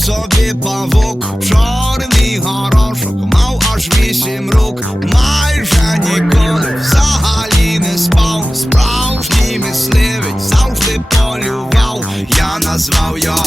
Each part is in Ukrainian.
собі павук, чорний горошок, мав аж вісім рук, майже ніколи взагалі не спав. Справжній мисливець завжди полював. Я назвав його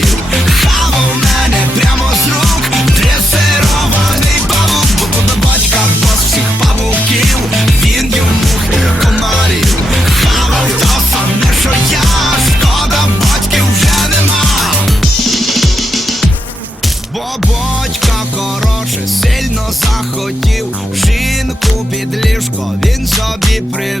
коротше сильно захотів жінку під ліжко. Він собі привів,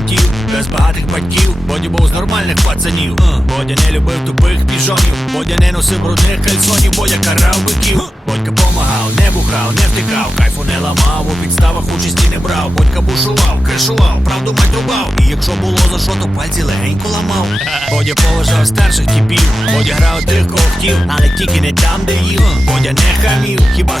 пантів, без багатих батьків, Боді був з нормальних пацанів. Бодя не любив тупих піжонів, Бодя не носив брудних кальсонів, Бодя карав биків. Бодька помагав, не бухав, не втикав, кайфу не ламав, у підставах участі не брав. Бодька бушував, кришував, правду мать рубав. І якщо було за що, то пальці легенько ламав. Бодя поважав старших типів, Бодя грав тих, кого хотів, але тільки не там, де їв. Водя не хамів, хіба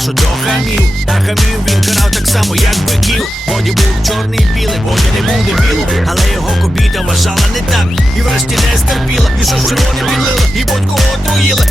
що до хамів. А хамів він карав так само, як биків. Боді був чорний білий, Водя не був дебілом, але його кобіта вважала не так. І врешті не стерпіла, і що ж підлила, і білила, отруїла, і бодьку трафив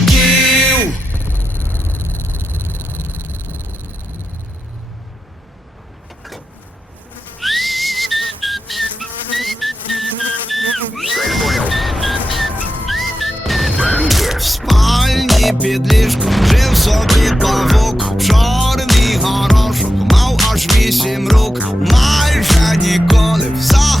спальні під ліжком. Жив собі павук, чорний горошок, мав аж вісім рук, майже ніколи взагалі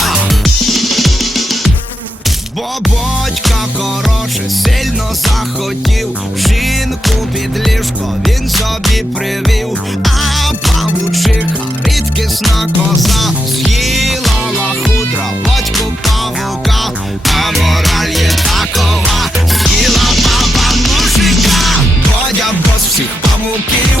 Бо батька коротше сильно захотів. Жінку під ліжко він собі привів, а павучиха рідкісна коза. З'їла лахудра, батьку павука, а мораль є такова, з'їла папа мужика, бо я бос всіх павуків,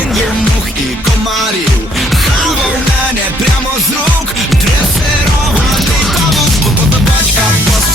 він їв мух і комарів, хавав мене прямо з рук, дресирований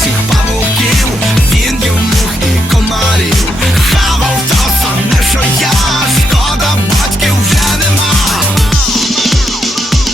всіх павуків, він мух і комарів, хавав то саме, що я, шкода, батьків вже нема.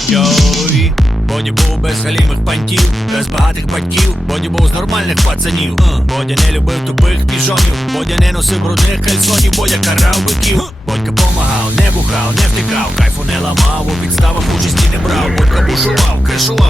Йой, Боді був без галімих пантів, без багатих батьків, Боді був з нормальних пацанів. Бодя не любив тупих піжонів, Бодя не носив брудних кальсонів, Бодя карав биків. Бодька помагав, не бухав, не втикав, кайфу не ламав, у підставах участі не брав. Бодька бушував, кришував,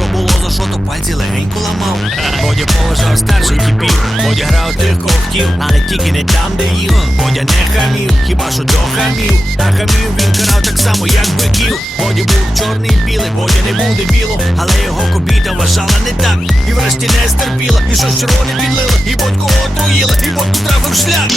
якщо було за що, то пальці легенько ламав. Бодя поважав старших типів, Бодя грав тих, кого але тільки не там, де їв. Бодя не хамів, хіба що до хамів. А хамів він карав так само, як биків. Боді був чорний білий, Бодя не був дебілом, але його кобіта вважала не так. І врешті не стерпіла, і що червоне підлила, і бодько отруїла, і бодьку трафив шлях.